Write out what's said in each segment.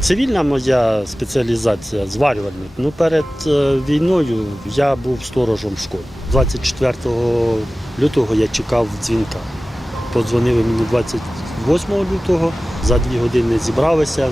Цивільна моя спеціалізація зварювальник. Ну, перед е, війною я був сторожем в школі. 24 лютого я чекав дзвінка. Подзвонили мені 28 лютого. За дві години зібралися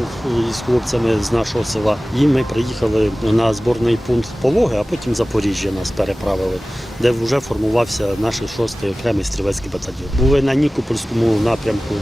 з хлопцями з нашого села. І ми приїхали на зборний пункт Пологи, а потім Запоріжжя нас переправили, де вже формувався наш 6-й окремий стрілецький батальйон. Були на Нікопольському напрямку,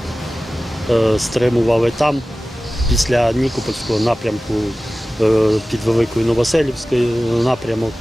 е, стримували там. Після Нікопольського напрямку е, під Великою Новоселівською напрямок,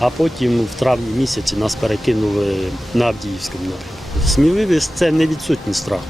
а потім в травні місяці нас перекинули на Авдіївському напрямку. Сміливість це не відсутність страху,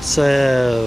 це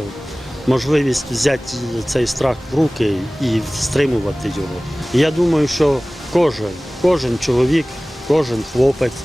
можливість взяти цей страх в руки і стримувати його. Я думаю, що кожен, кожен чоловік, кожен хлопець,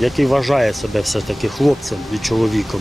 який вважає себе все-таки хлопцем і чоловіком,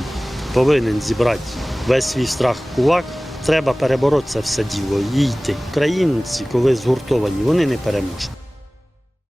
повинен зібрати весь свій страх в кулак. Треба перебороти це все діло і йти. Українці, коли згуртовані, вони не переможні.